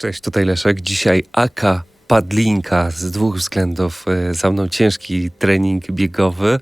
Cześć, tutaj Leszek. Dzisiaj Aka Padlinka z dwóch względów. E, za mną ciężki trening biegowy,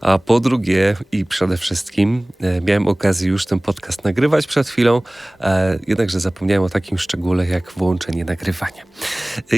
a po drugie i przede wszystkim e, miałem okazję już ten podcast nagrywać przed chwilą, e, jednakże zapomniałem o takim szczególe jak włączenie nagrywania.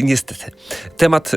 Niestety. Temat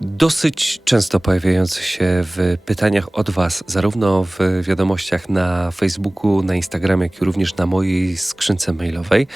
dosyć często pojawiający się w pytaniach od Was, zarówno w wiadomościach na Facebooku, na Instagramie, jak i również na mojej skrzynce mailowej.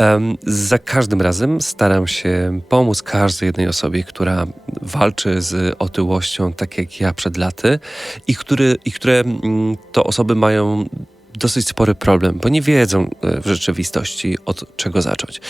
Um, za każdym razem staram się pomóc każdej jednej osobie, która walczy z otyłością, tak jak ja przed laty, i, który, i które mm, to osoby mają dosyć spory problem, bo nie wiedzą e, w rzeczywistości od czego zacząć.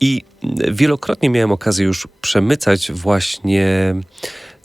I wielokrotnie miałem okazję już przemycać właśnie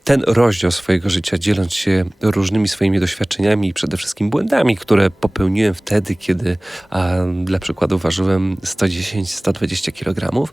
ten rozdział swojego życia, dzieląc się różnymi swoimi doświadczeniami i przede wszystkim błędami, które popełniłem wtedy, kiedy a, dla przykładu ważyłem 110-120 kg.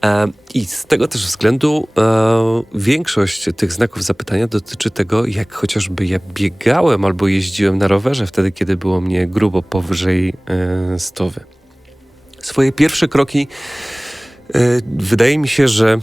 A, I z tego też względu a, większość tych znaków zapytania dotyczy tego, jak chociażby ja biegałem albo jeździłem na rowerze wtedy, kiedy było mnie grubo powyżej e. Swoje pierwsze kroki e, wydaje mi się, że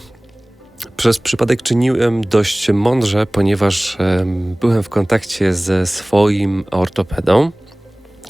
przez przypadek czyniłem dość mądrze, ponieważ byłem w kontakcie ze swoim ortopedą,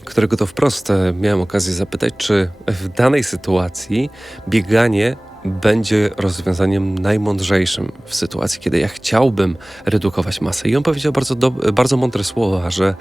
którego to wprost e, miałem okazję zapytać, czy w danej sytuacji bieganie będzie rozwiązaniem najmądrzejszym w sytuacji, kiedy ja chciałbym redukować masę. I on powiedział bardzo, do, bardzo mądre słowa, że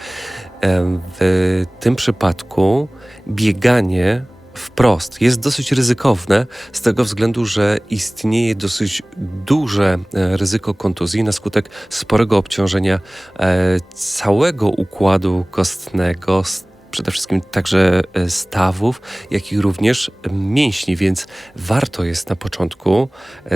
w tym przypadku bieganie wprost. Jest dosyć ryzykowne z tego względu, że istnieje dosyć duże e, ryzyko kontuzji na skutek sporego obciążenia e, całego układu kostnego, przede wszystkim także e, stawów, jak i również mięśni, więc warto jest na początku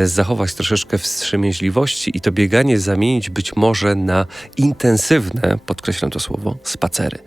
zachować troszeczkę wstrzemięźliwości i to bieganie zamienić być może na intensywne, podkreślam to słowo, spacery.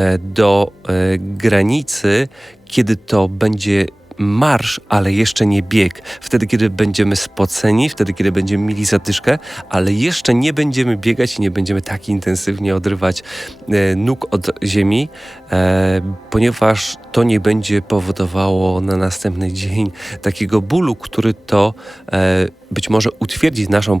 Do granicy, kiedy to będzie marsz, ale jeszcze nie bieg. Wtedy, kiedy będziemy spoceni, wtedy, kiedy będziemy mieli zadyszkę, ale jeszcze nie będziemy biegać i nie będziemy tak intensywnie odrywać e, nóg od ziemi, e, ponieważ to nie będzie powodowało na następny dzień takiego bólu, który to e, być może utwierdzić naszą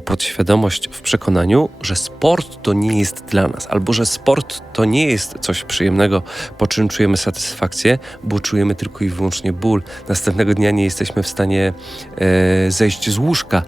podświadomość w przekonaniu, że sport to nie jest dla nas, albo że sport to nie jest coś przyjemnego, po czym czujemy satysfakcję, bo czujemy tylko i wyłącznie ból. Następnego dnia nie jesteśmy w stanie e, zejść z łóżka.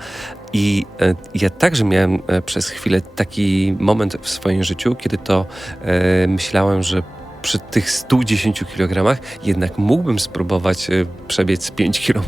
I e, ja także miałem e, przez chwilę taki moment w swoim życiu, kiedy to e, myślałem, że przy tych 110 kg jednak mógłbym spróbować e, przebiec 5 km.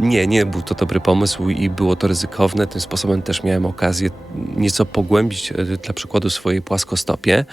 Nie, nie był to dobry pomysł i było to ryzykowne. Tym sposobem też miałem okazję nieco pogłębić e, dla przykładu swoje płaskostopie,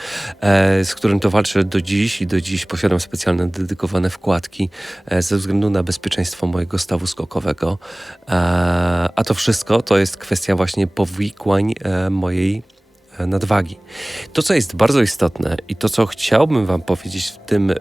e, z którym to walczę do dziś i do dziś posiadam specjalne dedykowane wkładki ze względu na bezpieczeństwo mojego stawu skokowego. A to wszystko to jest kwestia właśnie powikłań mojej E, nadwagi. To, co jest bardzo istotne i to, co chciałbym Wam powiedzieć w tym, e,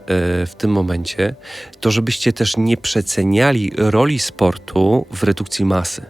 w tym momencie, to żebyście też nie przeceniali roli sportu w redukcji masy.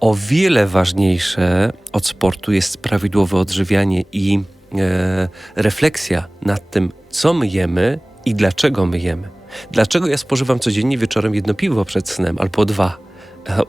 O wiele ważniejsze od sportu jest prawidłowe odżywianie i e, refleksja nad tym, co my jemy i dlaczego my jemy. Dlaczego ja spożywam codziennie wieczorem jedno piwo przed snem albo dwa?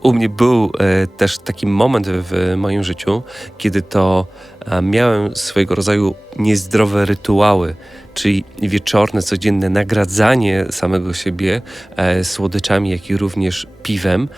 U mnie był e, też taki moment w moim życiu, kiedy to e, miałem swojego rodzaju niezdrowe rytuały, czyli wieczorne, codzienne nagradzanie samego siebie e, słodyczami, jak i również piwem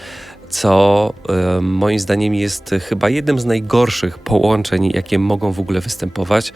co y, moim zdaniem jest chyba jednym z najgorszych połączeń, jakie mogą w ogóle występować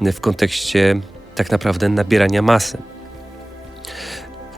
w kontekście tak naprawdę nabierania masy.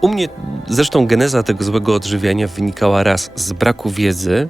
U mnie zresztą geneza tego złego odżywiania wynikała raz z braku wiedzy,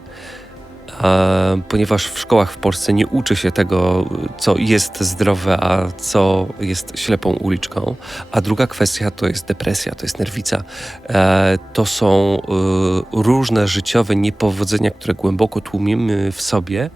ponieważ w szkołach w Polsce nie uczy się tego, co jest zdrowe, a co jest ślepą uliczką. A druga kwestia to jest depresja, to jest nerwica. E, to są e, różne życiowe niepowodzenia, które głęboko tłumimy w sobie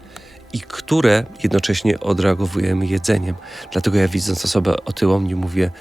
i które jednocześnie odreagowujemy jedzeniem. Dlatego ja widząc osobę otyłą nie mówię,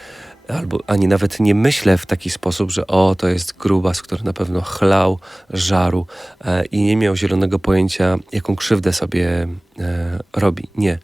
albo ani nawet nie myślę w taki sposób, że o, to jest grubas, który na pewno chlał żaru e, i nie miał zielonego pojęcia, jaką krzywdę sobie e, robi. Nie.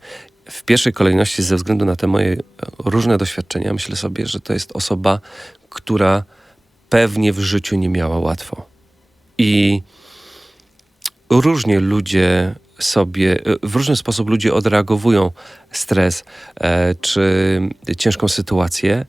W pierwszej kolejności, ze względu na te moje różne doświadczenia, myślę sobie, że to jest osoba, która pewnie w życiu nie miała łatwo. I różnie ludzie sobie, w różny sposób ludzie odreagowują stres e, czy ciężką sytuację.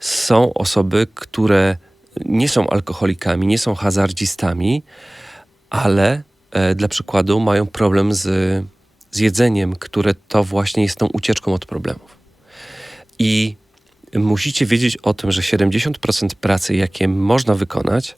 Są osoby, które nie są alkoholikami, nie są hazardzistami, ale e, dla przykładu mają problem z, z jedzeniem, które to właśnie jest tą ucieczką od problemów. I musicie wiedzieć o tym, że 70% pracy, jakie można wykonać,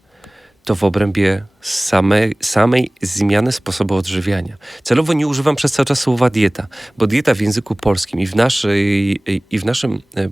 to w obrębie samej, samej zmiany sposobu odżywiania. Celowo nie używam przez cały czas słowa dieta, bo dieta w języku polskim i w, naszej, i w naszym e,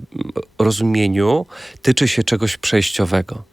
rozumieniu tyczy się czegoś przejściowego.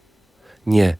Nie.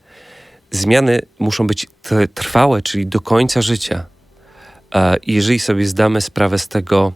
Zmiany muszą być trwałe, czyli do końca życia. I jeżeli sobie zdamy sprawę z tego,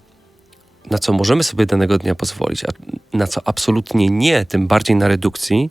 na co możemy sobie danego dnia pozwolić, a na co absolutnie nie, tym bardziej na redukcji,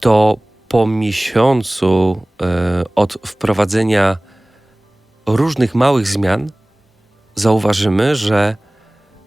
to po miesiącu e, od wprowadzenia różnych małych zmian zauważymy, że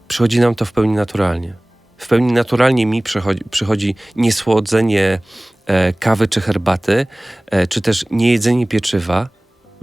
przychodzi nam to w pełni naturalnie. W pełni naturalnie mi przychodzi, przychodzi niesłodzenie e, kawy czy herbaty, e, czy też niejedzenie pieczywa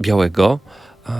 białego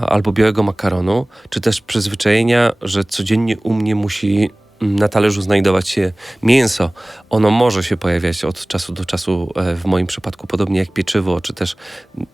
albo białego makaronu, czy też przyzwyczajenia, że codziennie u mnie musi na talerzu znajdować się mięso. Ono może się pojawiać od czasu do czasu, e, w moim przypadku, podobnie jak pieczywo, czy też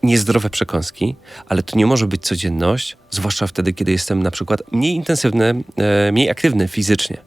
niezdrowe przekąski, ale to nie może być codzienność, zwłaszcza wtedy, kiedy jestem na przykład mniej intensywny, e, mniej aktywny fizycznie.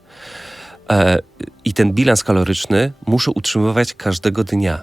E, I ten bilans kaloryczny muszę utrzymywać każdego dnia.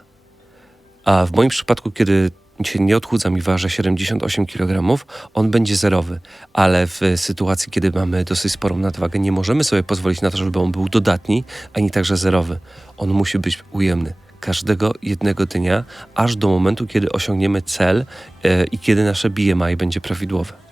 A w moim przypadku, kiedy się nie odchudzam i waży 78 kg, on będzie zerowy. Ale w sytuacji, kiedy mamy dosyć sporą nadwagę, nie możemy sobie pozwolić na to, żeby on był dodatni, ani także zerowy. On musi być ujemny każdego jednego dnia, aż do momentu, kiedy osiągniemy cel yy, i kiedy nasze BMI będzie prawidłowe.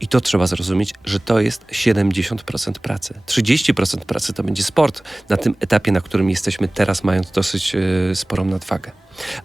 I to trzeba zrozumieć, że to jest 70% pracy. 30% pracy to będzie sport na tym etapie, na którym jesteśmy teraz, mając dosyć yy, sporą nadwagę.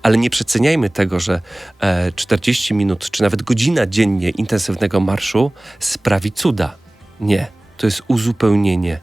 Ale nie przeceniajmy tego, że e, 40 minut czy nawet godzina dziennie intensywnego marszu sprawi cuda. Nie, to jest uzupełnienie.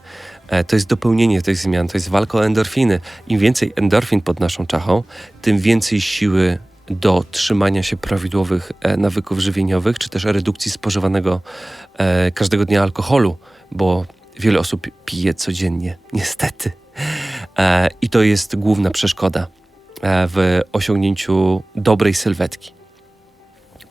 E, to jest dopełnienie tych zmian, to jest walka o endorfiny. Im więcej endorfin pod naszą czachą, tym więcej siły do trzymania się prawidłowych e, nawyków żywieniowych, czy też redukcji spożywanego e, każdego dnia alkoholu, bo wiele osób pije codziennie, niestety. E, I to jest główna przeszkoda w osiągnięciu dobrej sylwetki.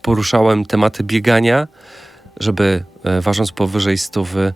Poruszałem tematy biegania, żeby ważąc powyżej stówy, e,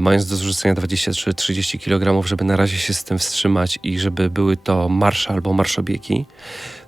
mając do zrzucenia 23-30 kg, żeby na razie się z tym wstrzymać i żeby były to marsze albo marszobiegi.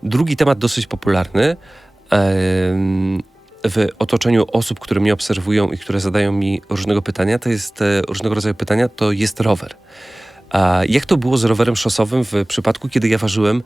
Drugi temat dosyć popularny w otoczeniu osób, które mnie obserwują i które zadają mi różnego pytania, to jest różnego rodzaju pytania, to jest rower. Jak to było z rowerem szosowym w przypadku, kiedy ja ważyłem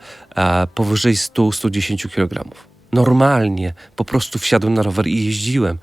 powyżej 100-110 kg? Normalnie, po prostu wsiadłem na rower i jeździłem.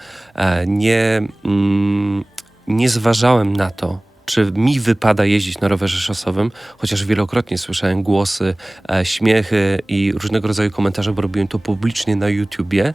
Nie, mm, nie zważałem na to, czy mi wypada jeździć na rowerze szosowym, chociaż wielokrotnie słyszałem głosy, e, śmiechy i różnego rodzaju komentarze, bo robiłem to publicznie na YouTubie.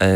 E,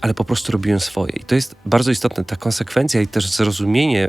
ale po prostu robiłem swoje. I to jest bardzo istotne, ta konsekwencja i też zrozumienie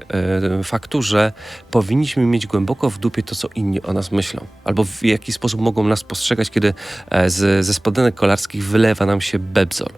e, faktu, że powinniśmy mieć głęboko w dupie to, co inni o nas myślą, albo w jaki sposób mogą nas postrzegać, kiedy e, z, ze spodenek kolarskich wylewa nam się bebzol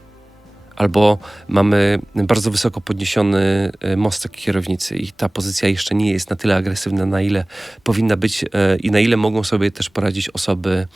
albo mamy bardzo wysoko podniesiony e, mostek kierownicy i ta pozycja jeszcze nie jest na tyle agresywna, na ile powinna być e, i na ile mogą sobie też poradzić osoby,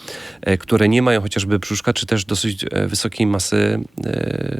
e, które nie mają chociażby brzuszka, czy też dosyć wysokiej masy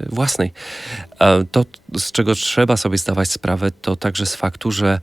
własnej. To, z czego trzeba sobie zdawać sprawę, to także z faktu, że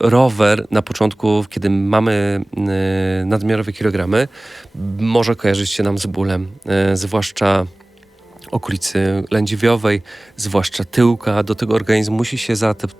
rower na początku, kiedy mamy nadmiarowe kilogramy, może kojarzyć się nam z bólem, zwłaszcza okolicy lędźwiowej, zwłaszcza tyłka, do tego organizm musi się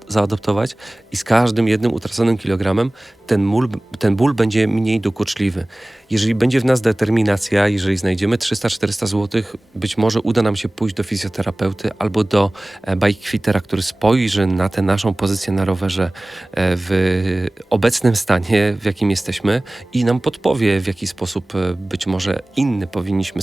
zaadaptować i z każdym jednym utraconym kilogramem ten, ból, ten ból będzie mniej dokuczliwy. Jeżeli będzie w nas determinacja, jeżeli znajdziemy 300-400 zł, być może uda nam się pójść do fizjoterapeuty albo do e, bikefittera, który spojrzy na tę naszą pozycję na rowerze e, w obecnym stanie, w jakim jesteśmy i nam podpowie, w jaki sposób e, być może inny powinniśmy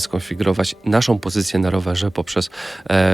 skonfigurować naszą pozycję na rowerze poprzez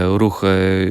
ruch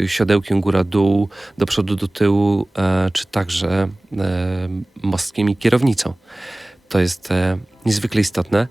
siodełkiem góra-dół, do przodu, do tyłu, czy także mostkiem i kierownicą. to jest e, niezwykle istotne.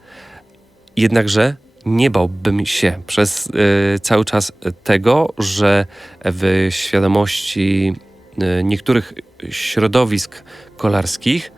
Jednakże nie bałbym się przez e, cały czas tego, że w świadomości e, niektórych środowisk kolarskich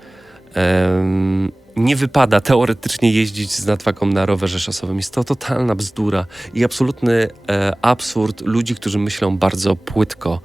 nie wypada teoretycznie jeździć z nadwagą na rowerze szosowym. Jest to totalna bzdura i absolutny e, absurd ludzi, którzy myślą bardzo płytko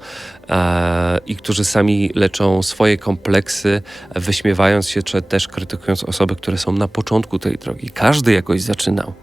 e, i którzy sami leczą swoje kompleksy, wyśmiewając się, czy też krytykując osoby, które są na początku tej drogi. Każdy jakoś zaczynał.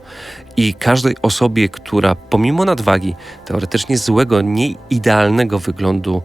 I każdej osobie, która pomimo nadwagi, teoretycznie złego, nieidealnego wyglądu,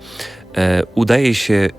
e, udaje się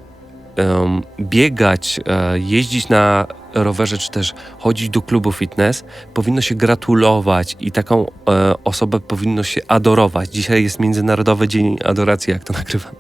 biegać, e, jeździć na rowerze, czy też chodzić do klubu fitness, powinno się gratulować i taką e, osobę powinno się adorować. Dzisiaj jest Międzynarodowy Dzień Adoracji, jak to nagrywam.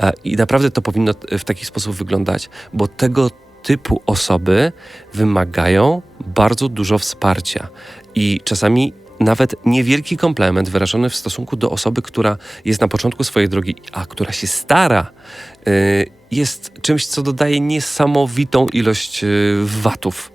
E, I naprawdę to powinno w taki sposób wyglądać, bo tego typu osoby wymagają bardzo dużo wsparcia. I czasami nawet niewielki komplement wyrażony w stosunku do osoby, która jest na początku swojej drogi, a która się stara, y, jest czymś, co dodaje niesamowitą ilość y, watów.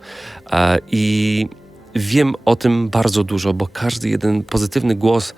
I wiem o tym bardzo dużo, bo każdy jeden pozytywny głos,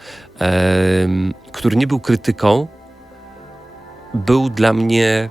który nie był krytyką, był dla mnie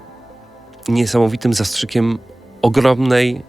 niesamowitym zastrzykiem ogromnej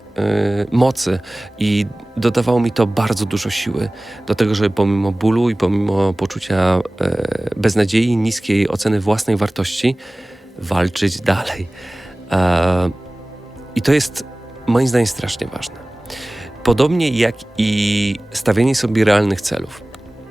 mocy i dodawało mi to bardzo dużo siły do tego, żeby pomimo bólu i pomimo poczucia y, beznadziei, niskiej oceny własnej wartości, walczyć dalej. E, I to jest moim zdaniem strasznie ważne. Podobnie jak i stawianie sobie realnych celów.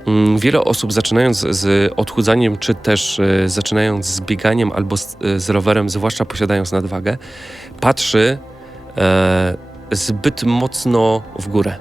Mm, wiele osób zaczynając z odchudzaniem, czy też e, zaczynając z bieganiem albo z, z rowerem, zwłaszcza posiadając nadwagę, patrzy e, zbyt mocno w górę.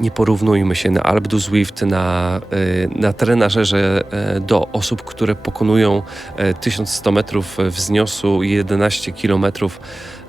Nie porównujmy się na Alp du Zwift, na, e, na trenażerze e, do osób, które pokonują 1100 metrów wzniosu i 11 kilometrów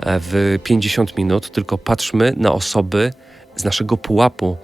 w 50 minut, tylko patrzmy na osoby z naszego pułapu.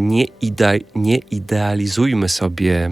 Nie, ide nie idealizujmy sobie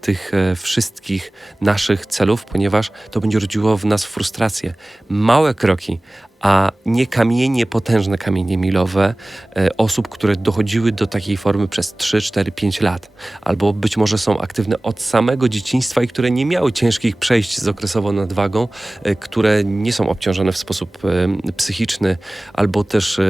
tych wszystkich naszych celów, ponieważ to będzie rodziło w nas frustrację. Małe kroki, a nie kamienie, potężne kamienie milowe e, osób, które dochodziły do takiej formy przez 3, 4, 5 lat, albo być może są aktywne od samego dzieciństwa i które nie miały ciężkich przejść z okresową nadwagą, e, które nie są obciążone w sposób e, psychiczny albo też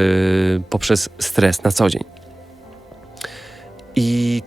poprzez stres na co dzień. I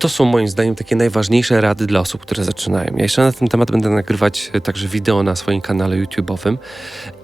to są moim zdaniem takie najważniejsze rady dla osób, które zaczynają. Ja jeszcze na ten temat będę nagrywać e, także wideo na swoim kanale YouTube'owym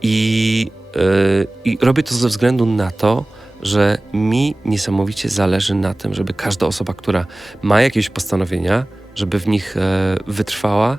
i, yy, i robię to ze względu na to, że mi niesamowicie zależy na tym, żeby każda osoba, która ma jakieś postanowienia, żeby w nich e, wytrwała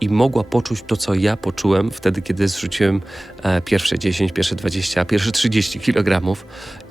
i mogła poczuć to, co ja poczułem wtedy, kiedy zrzuciłem e, pierwsze 10, pierwsze 20, pierwsze 30 kg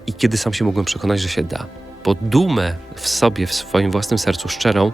i kiedy sam się mogłem przekonać, że się da bo dumę w sobie, w swoim własnym sercu szczerą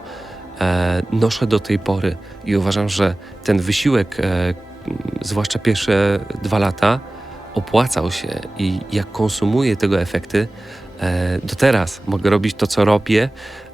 e, noszę do tej pory i uważam, że ten wysiłek, e, zwłaszcza pierwsze dwa lata, opłacał się i jak konsumuję tego efekty, e, do teraz mogę robić to, co robię.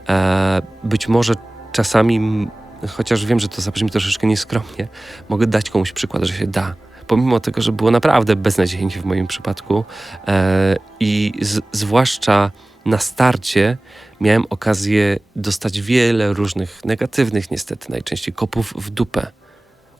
E, być może czasami, chociaż wiem, że to zabrzmi troszeczkę nieskromnie, mogę dać komuś przykład, że się da pomimo tego, że było naprawdę beznadziejnie w moim przypadku e, i z, zwłaszcza na starcie miałem okazję dostać wiele różnych negatywnych, niestety, najczęściej kopów w dupę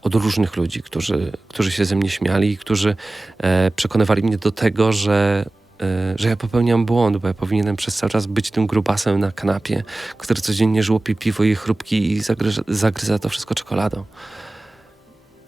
od różnych ludzi, którzy, którzy się ze mnie śmiali i którzy e, przekonywali mnie do tego, że, e, że ja popełniam błąd, bo ja powinienem przez cały czas być tym grubasem na kanapie, który codziennie żłopie piwo i chrupki i zagryza, zagryza to wszystko czekoladą.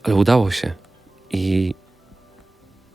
Ale udało się. I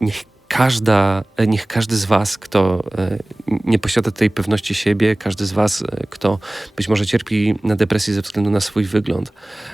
niech każda, niech każdy z Was, kto e, nie posiada tej pewności siebie, każdy z Was, e, kto być może cierpi na depresję ze względu na swój wygląd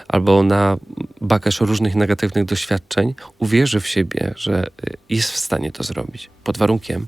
albo na bagaż różnych negatywnych doświadczeń, uwierzy w siebie, że e, jest w stanie to zrobić. Pod warunkiem,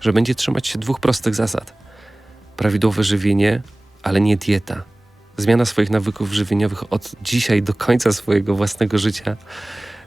że będzie trzymać się dwóch prostych zasad: prawidłowe żywienie, ale nie dieta. Zmiana swoich nawyków żywieniowych od dzisiaj do końca swojego własnego życia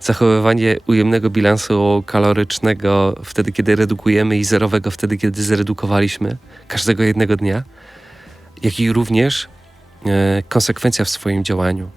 zachowywanie ujemnego bilansu kalorycznego wtedy, kiedy redukujemy i zerowego wtedy, kiedy zredukowaliśmy każdego jednego dnia, jak i również e, konsekwencja w swoim działaniu.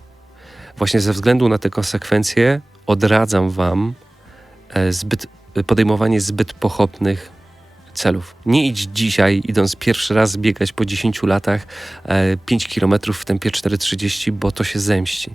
Właśnie ze względu na te konsekwencje odradzam Wam e, zbyt podejmowanie zbyt pochopnych celów. Nie idź dzisiaj, idąc pierwszy raz biegać po 10 latach e, 5 km w tempie 4,30, bo to się zemści.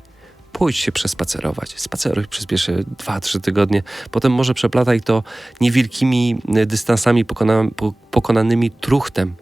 Pójdź się przespacerować. Spaceruj przez pierwsze 2-3 tygodnie. Potem może przeplataj to niewielkimi e, dystansami pokona, po, pokonanymi truchtem.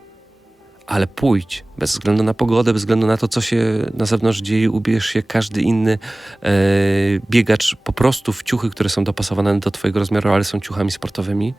Ale pójdź, bez względu na pogodę, bez względu na to, co się na zewnątrz dzieje, ubierz się każdy inny e, biegacz po prostu w ciuchy, które są dopasowane do twojego rozmiaru, ale są ciuchami sportowymi.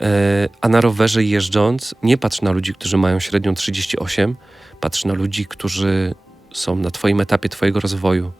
E, a na rowerze jeżdżąc, nie patrz na ludzi, którzy mają średnią 38, patrz na ludzi, którzy są na Twoim etapie Twojego rozwoju.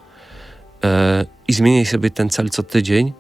E, I zmieniaj sobie ten cel co tydzień,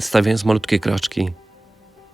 stawiając malutkie kroczki.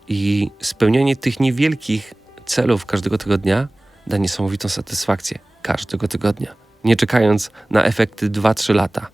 I spełnianie tych niewielkich celów każdego tygodnia da niesamowitą satysfakcję każdego tygodnia. Nie czekając na efekty 2-3 lata.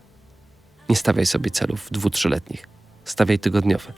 Nie stawiaj sobie celów dwu-trzyletnich. Stawiaj tygodniowe.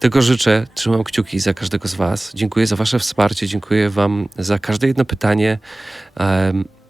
Tego życzę, trzymam kciuki za każdego z Was. Dziękuję za Wasze wsparcie, dziękuję Wam za każde jedno pytanie.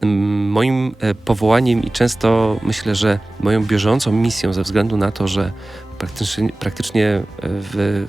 Moim e, powołaniem i często myślę, że moją bieżącą misją, ze względu na to, że praktycznie, praktycznie e, w,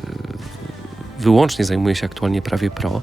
wyłącznie zajmuję się aktualnie prawie pro,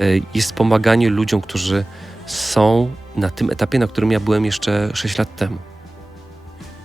e, jest pomaganie ludziom, którzy są na tym etapie, na którym ja byłem jeszcze 6 lat temu.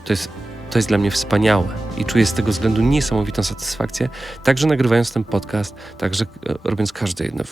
To jest to jest dla mnie wspaniałe i czuję z tego względu niesamowitą satysfakcję, także nagrywając ten podcast, także robiąc każde jedno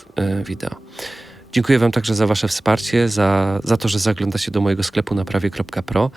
wideo. Dziękuję Wam także za Wasze wsparcie, za, za to, że zaglądacie do mojego sklepu na prawie.pro,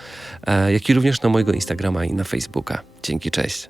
e, jak i również na mojego Instagrama i na Facebooka. Dzięki, cześć.